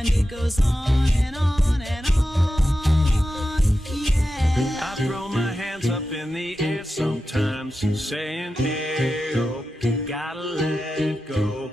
And it goes on and on and on. Yeah. I throw my hands up in the air sometimes, saying, hey, oh, gotta let go.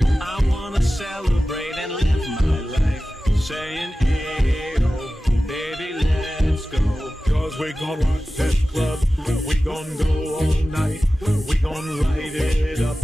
I wanna celebrate and live my life, saying, hey, oh, baby, let's go. Cause we gon' rock that club. We gon' go all night. We gon' light it up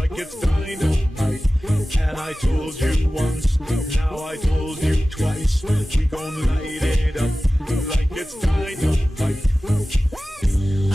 like it's dynamite. And I told you I told you twice. We gon' light it up like it's dynamite.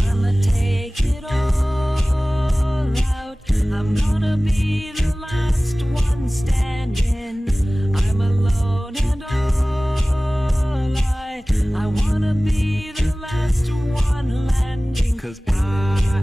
I'ma take it all out. I'm gonna be the last one standing. I'm alone and all I I wanna be the last one landing. Cause I,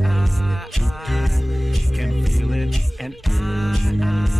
I, I can feel it, and I, I, I, I just want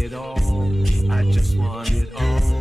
it all. I just want it all.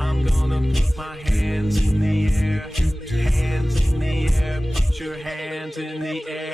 I'm gonna put my hands in the air. Hands in the air. Put your hands in the air.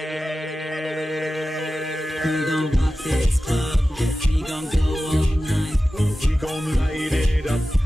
We gon' rock this club. We gon' go all night. We gon' light it up.